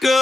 Comes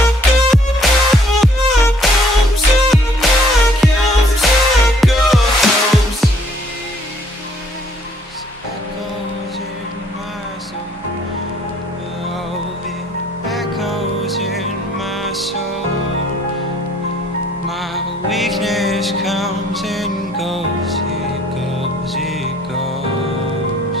comes and goes. It goes, it goes.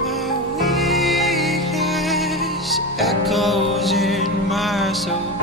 My weakness echoes in my soul.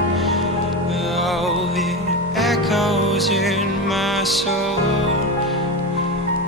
Oh, it echoes in my soul.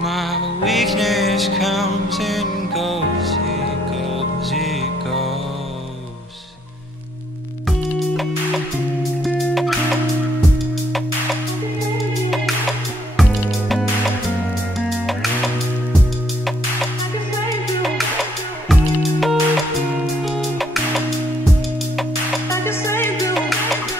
My weakness comes and goes,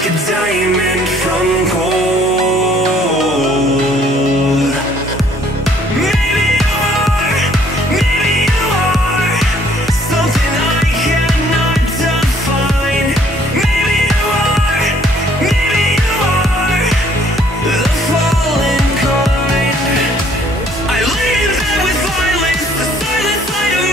Let's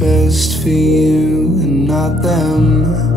best for you and not them.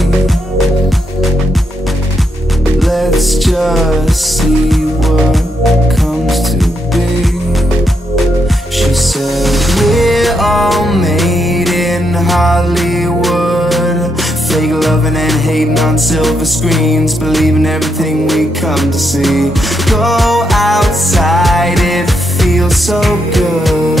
Go outside, it feels so good.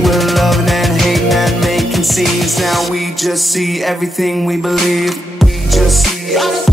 We're loving and hating and making scenes. Now we just see everything we believe. We just see.